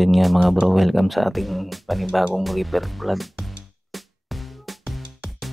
Yun nga mga bro, welcome sa ating panibagong Reaper vlog.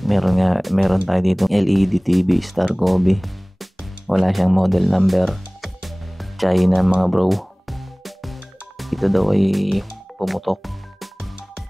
Meron nga, meron tayo dito LED TV Star Gobi. Wala siyang model number. China mga bro. Ito daw ay pumutok.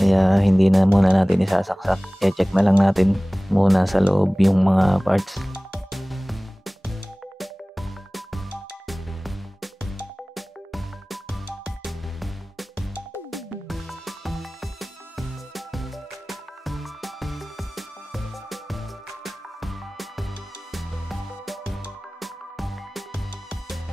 Kaya hindi na muna natin isasaksak. Kaya check na lang natin muna sa loob yung mga parts.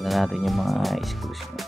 Na natin yung mga screws niya.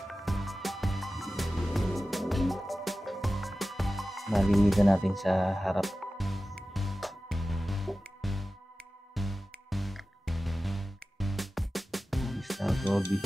Bali dito natin sa harap. Star Gobi.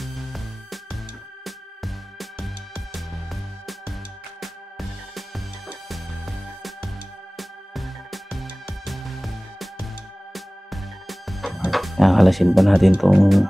Nakakalasin pa natin tong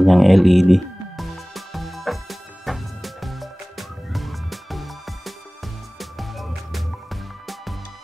kanyang LED.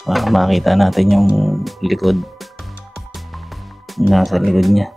Makita natin yung likod. Nasa likod niya.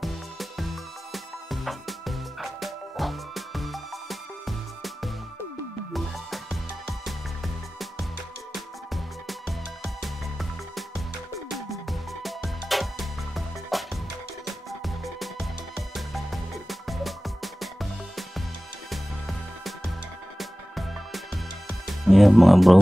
Mga bro.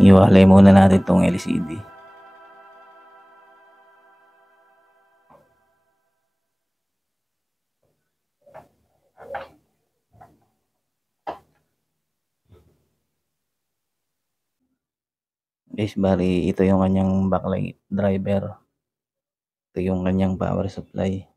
Iwalay muna natin tong LCD. Guys, bali ito yung kanyang backlight driver. Ito yung kanyang power supply.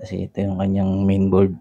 Kasi ito yung kanyang mainboard.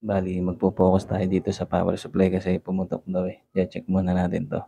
Bali, magpo-focus tayo dito sa power supply kasi pumutok daw eh. Kaya check muna natin to.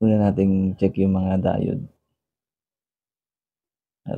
Muna natin check yung mga diode.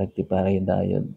Rectifier diode.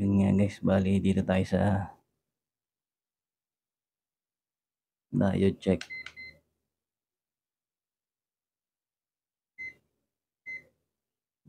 Yun nga guys, bali dito tayo sa diode check.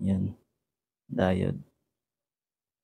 Yan. Diode.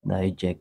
Diode check.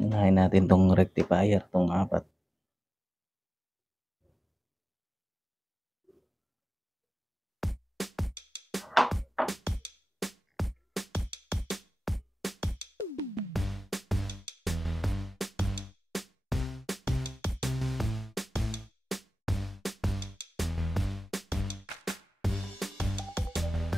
Unahin natin tong rectifier, tong apat.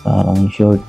Parang short.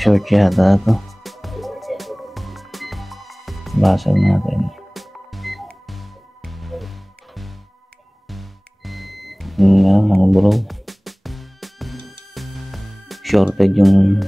Short yata to. Basag natin. Yun nga mga bro. Shorted yung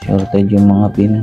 shorted yung mga pin.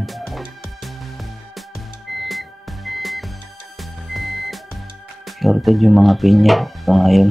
Shorted yung mga pin niya. Ito ngayon.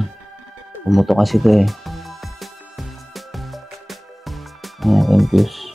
Pumuto kasi ito eh. Ayan, yung fuse.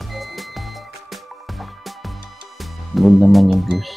Good naman yung fuse.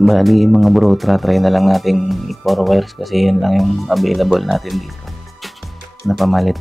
Bali mga bro, try na lang nating i-4 wires kasi yun lang yung available natin dito. Na pamalit.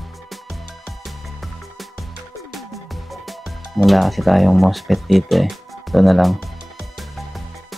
Wala kasi tayong MOSFET dito eh. Ito na lang.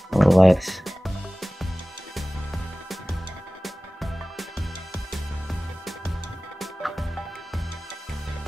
Four wires.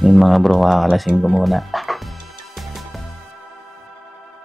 Yun mga bro, kakalasin ko muna.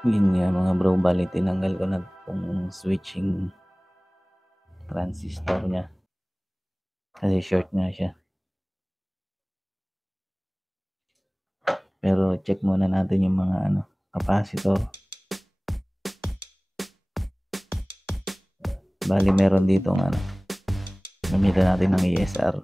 Yun nga mga bro, bali tinanggal ko na itong switching transistor niya. Kasi short nga siya. Pero check muna natin yung mga ano, capacitor. Bali meron dito ng ano. Gamitan natin ng ESR.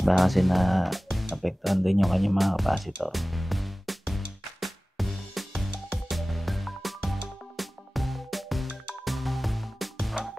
Baka kasi na apektuhan din yung kanyang mga capacitor.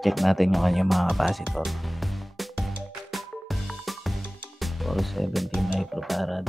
Check natin yung kanyang mga capacitor. 470 microfarad.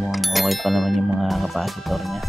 Mukhang okay pa naman yung mga capacitor niya.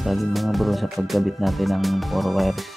Bali mga bro sa pagkabit natin ng 4 wires.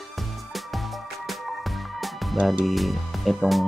Bali itong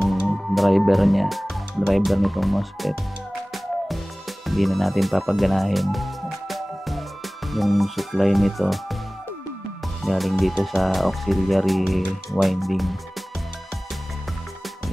driver niya driver nitong MOSFET hindi na natin papaganahin yung supply nito galing dito sa auxiliary winding.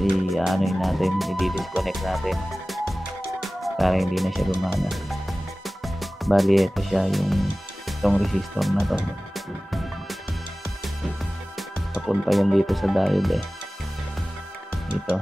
I-ano natin i-disconnect natin para hindi na siya gumana bali ito siya yung itong resistor na to. Papunta yan dito sa diode. Eh dito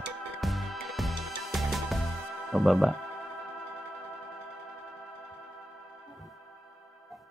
pababa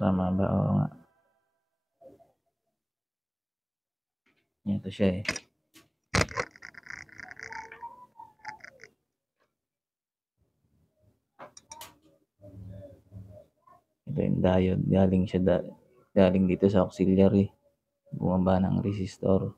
tama ba? Oo nga. Ito siya eh diode galing siya da, galing dito sa auxiliary. Bumaba ng resistor.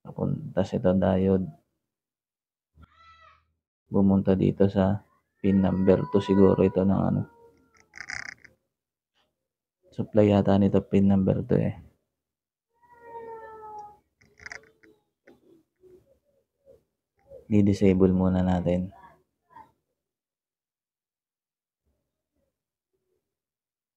Tapos ito diode bumunta dito sa pin number 2 siguro ito ng ano. Supply yata nito pin number 2 eh. Di-disable muna natin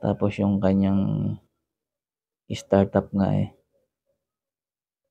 Tapos yung kanyang startup nga eh.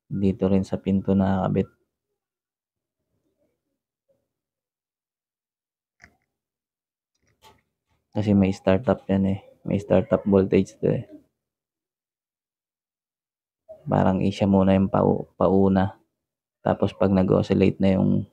Dito rin sa pinto nakakabit. Kasi may startup yan eh. May startup voltage to eh. Parang isya muna yung pau pauna. Tapos pag nag-oscillate na yung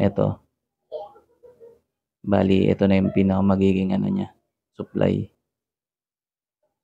eto. Bali, ito na yung pinaka magiging ano niya, supply.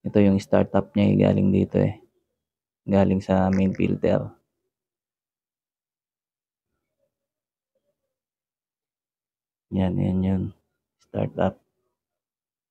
Ito yung startup niya eh, galing dito eh. Galing sa main filter. Yan, yan yun. Startup.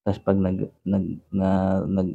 Tapos pag nag, nag, na, nag,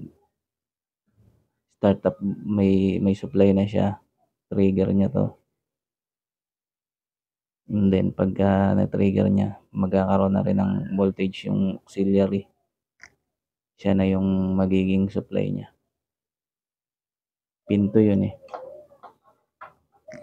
startup, may, may supply na siya. Trigger niya to. And then, pagka na-trigger niya, magkakaroon na rin ng voltage yung auxiliary siya na yung magiging supply niya. Pinto yun eh.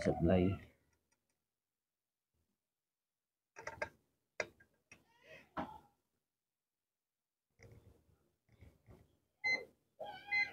Supply.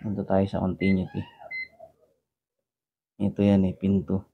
Nandito tayo sa continuity. Ito yan eh, pinto.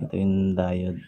Ito yung diode.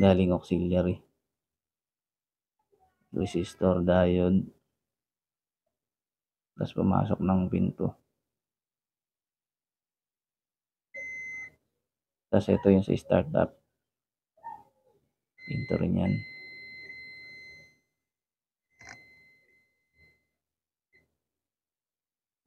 Galing auxiliary resistor diode. Tapos pumasok ng pinto. Tapos ito yung sa startup. Pinto rin yan.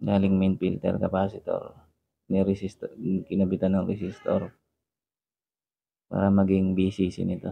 Galing main filter capacitor. Ni resistor kinabitan ng resistor. Para maging BCC nito.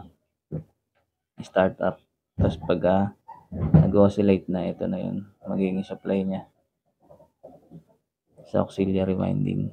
Startup. Tapos pag uh, nag-oscillate na, ito na yun. Magiging supply niya sa auxiliary winding.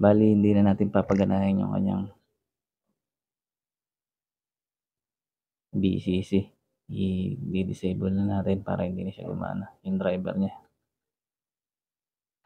Bali, hindi na natin papaganahin yung kanyang BCC. I-disable na natin para hindi na siya gumana. Yung driver niya.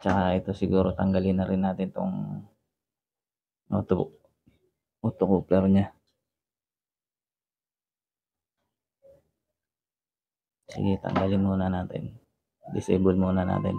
Tsaka ito siguro tanggalin na rin natin tong auto, auto coupler niya. Sige, tanggalin muna natin. Disable muna natin.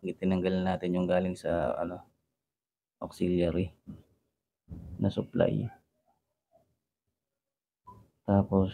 Tinanggal natin yung galing sa ano auxiliary na supply. Tapos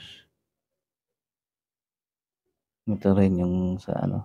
ito rin yung sa ano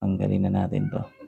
tanggalin na natin to.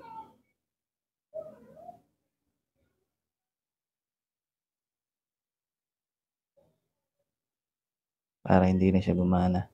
Para hindi na siya gumana.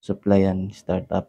Supply yan, startup.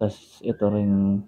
Tapos ito rin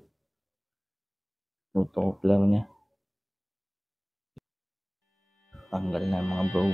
tutukop lang niya. Tanggal na mga bro.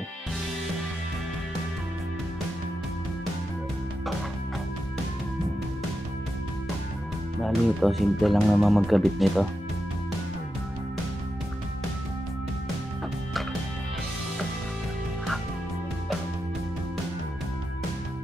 Bali ito, simple lang naman magkabit nito.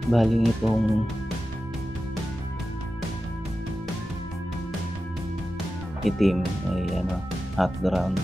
Baling itong itim ay ano hot ground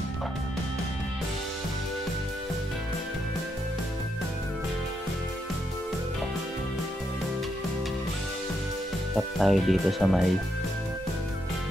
tap tayo dito sa may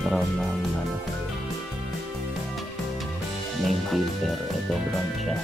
ground ng ano main filter. Ito ground siya.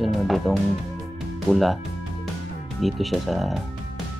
Sunod itong pula. Dito siya sa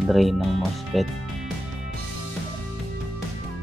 drain ng MOSFET.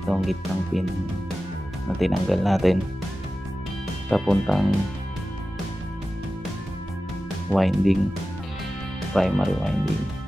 Ito ang gitnang pin na tinanggal natin. Papuntang winding primary winding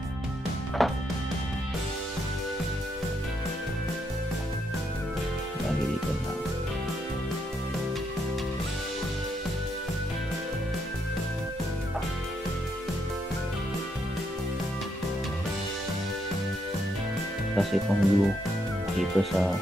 kasi itong blue dito sa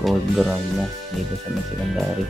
cold ground na dito sa may secondary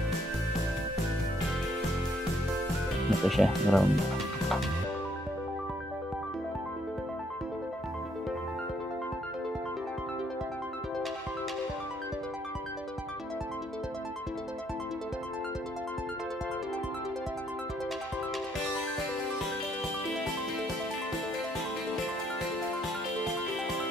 ito siya ground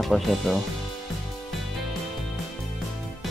tapos ito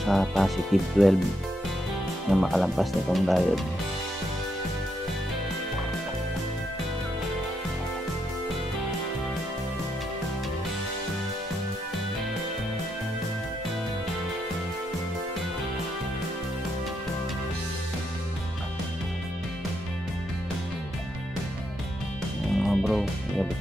sa positive 12 na makalampas nitong diode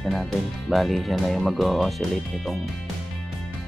na natin bali siya na yung mag-oscillate nitong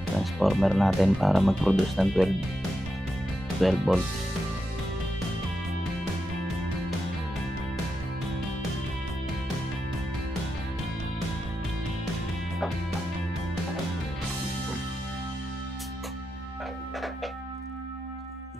transformer natin para mag-produce ng 12 12 volts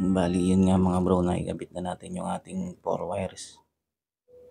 Bali, yun nga mga bro, naikabit na natin yung ating 4 wires.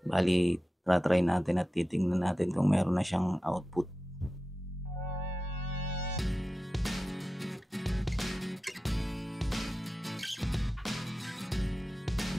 Bali, try natin at titingnan natin kung meron na siyang output.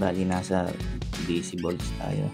Bali, nasa DC volts tayo.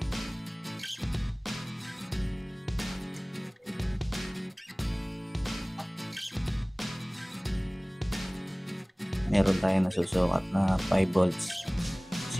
meron tayo nasusukat na 5 volts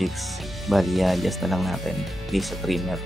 6 bali adjust na lang natin di sa trimmer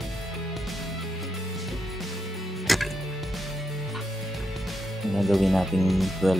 gagawin natin 12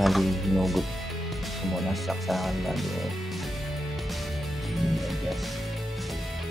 bali hinugot ko muna saksakan bago adjust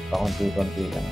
pakunti-kunti lang.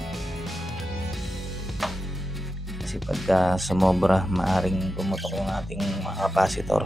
Kasi pagka sumobra maaring pumutok yung ating mga capacitor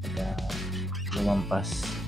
pagka lumampas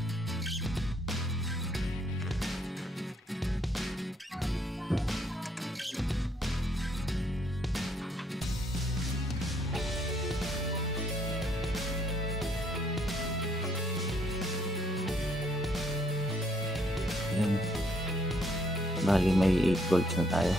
bali may 8 volts na tayo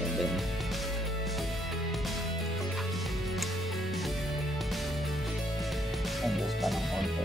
and then Andos pa ng konti.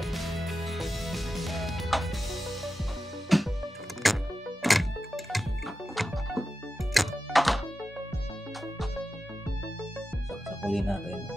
Saksakulin natin.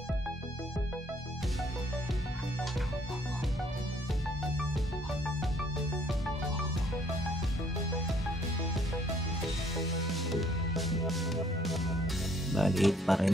Bali 8 pa rin.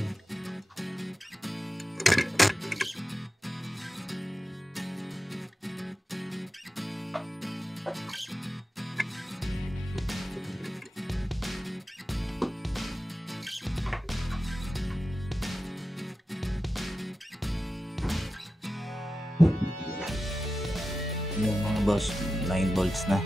yung mga boss 9 volts na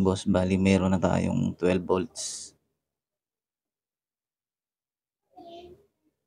mga boss, bali meron na tayong 12 volts.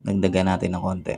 Nagdagan natin ng konti.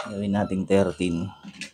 Gawin nating 13.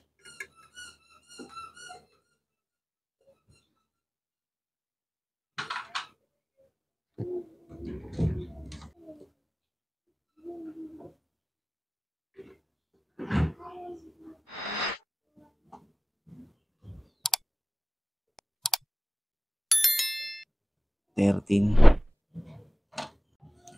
Thirteen.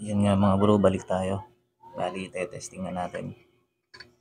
Yan nga mga bro, balik tayo. Bali, testing na natin.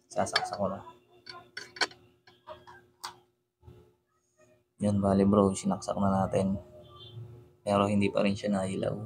Sasaksak ko na. Yan, bali bro, sinaksak na natin. Pero hindi pa rin siya nailaw.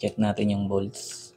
Check natin yung volts.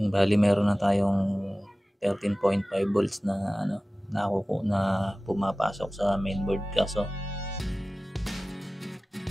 Yung bali meron na tayong 13.5 volts na ano nakuku na pumapasok sa mainboard kaso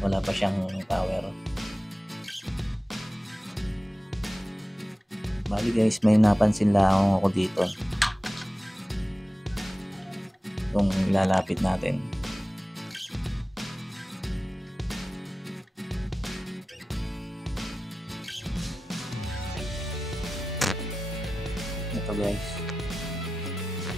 wala pa siyang power. Bali guys, may napansin lang ako dito. Kung ilalapit natin.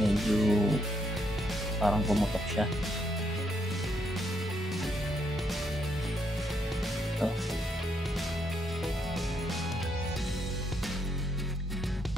medyo parang pumutok siya. Ito.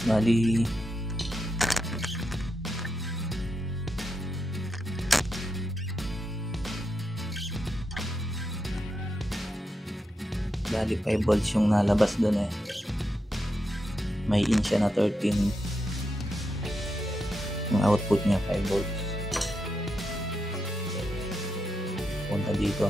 Bali. Bali 5 volts yung nalabas doon eh. May in siya na 13 yung output niya 5 volts. Punta dito.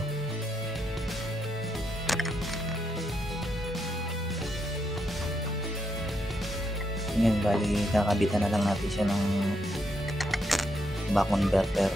Ngayon, bali kakabitan na lang natin siya ng back converter.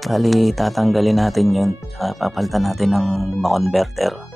Bali, tatanggalin natin yun. Papalitan natin ng back converter.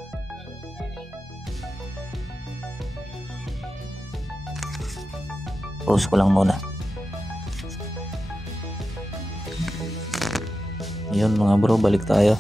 Pause ko lang muna. Ayun mga bro, balik tayo.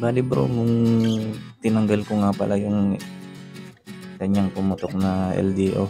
Bali bro, nung tinanggal ko nga pala yung kanyang pumutok na LDO.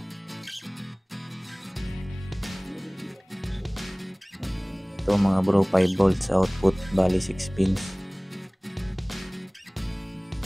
Ito mga bro, 5 volts output, bali 6 pins.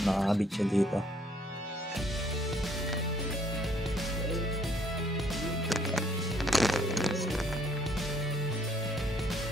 Nakakabit siya dito.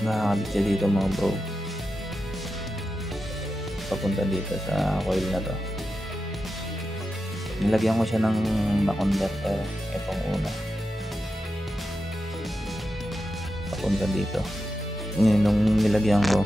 Nakakabit siya dito mga bro. Papunta dito sa coil na to. Nilagyan ko siya ng back converter. Itong una. Papunta dito. Nung nilagyan ko,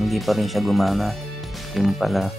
hindi pa rin siya gumana. Yung pala,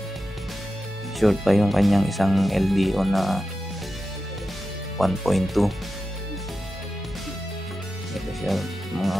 short pa yung kanyang isang LDO na 1.2.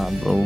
mga bro.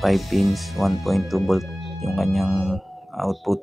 5 pins, 1.2 volt yung kanyang output.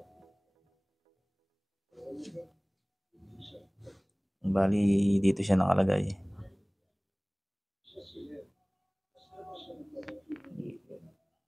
Bali, dito siya nakalagay.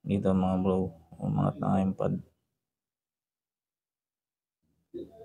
Dito mga bro, umangat na yung pad.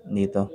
Dito.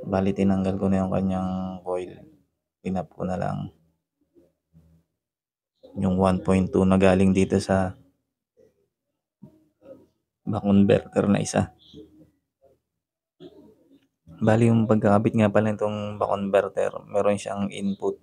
Bali, tinanggal ko na yung kanyang coil. Pinap ko na lang yung 1.2 na galing dito sa back converter na isa. Bali yung pagkakabit nga pala itong back converter, meron siyang input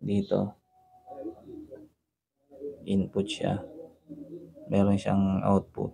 dito. Input siya. Meron siyang output.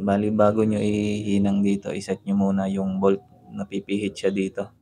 Bali bago nyo ihinang dito, iset nyo muna yung volt na pipihit siya dito.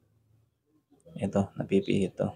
Ito, napipihit to.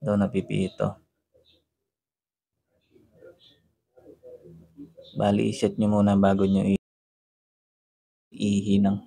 Ito, napipihit to. Bali, iset nyo muna bago nyo ihinang.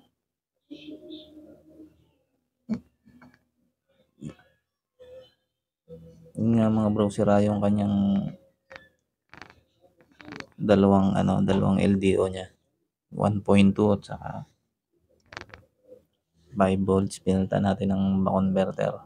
Yun nga mga bro, sira yung kanyang dalawang ano, dalawang LDO niya. 1.2 at saka 5 volts. Pinalta natin ng converter.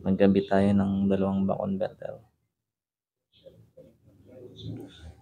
Nagkabit tayo ng dalawang back converter.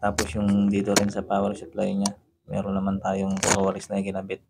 Tapos yung dito rin sa power supply niya, meron naman tayong Polaris na ginabit.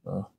So,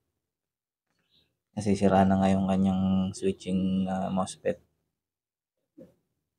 kasi sira na nga yung kanyang switching uh, MOSFET.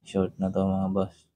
Short na to mga boss.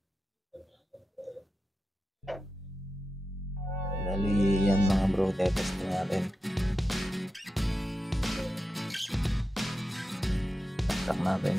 Dali yan mga bro, tetest natin. Taktak natin.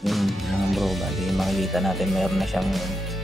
Yun mga bro, bali makikita natin meron na siyang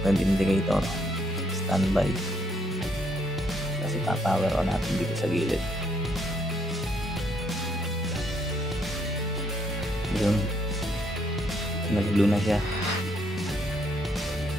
web indicator standby kasi pa-power on natin dito sa gilid. Yun. Nag-blue na siya.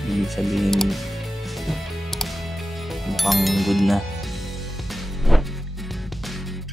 Ibig sabihin mukhang good na.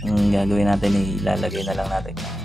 Ang gagawin natin ay ilalagay na lang natin yung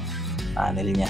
panel niya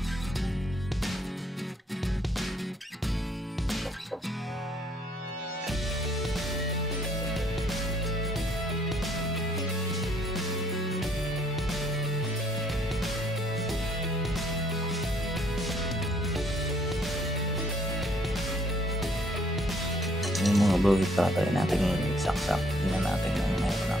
yung mga bro itatry natin saksak tingnan natin kung meron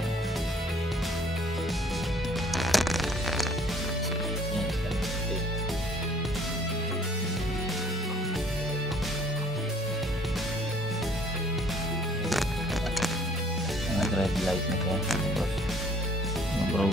ng red light na siya tapos mga bro.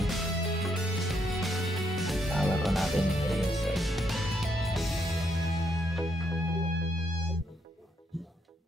Power ko natin. Yes,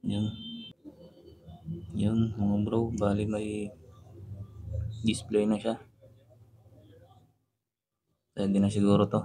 yun yun mga bro bali may display na siya. Pwede na siguro to.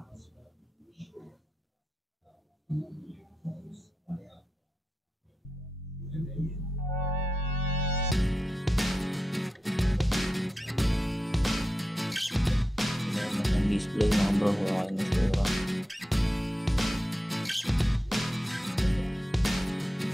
Display mga bro okay na siguro.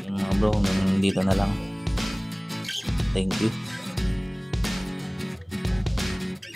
Yung mga bro hanggang dito na lang thank you.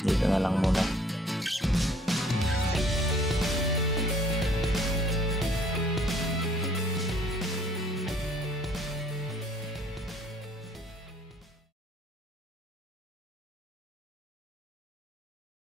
Dito na lang muna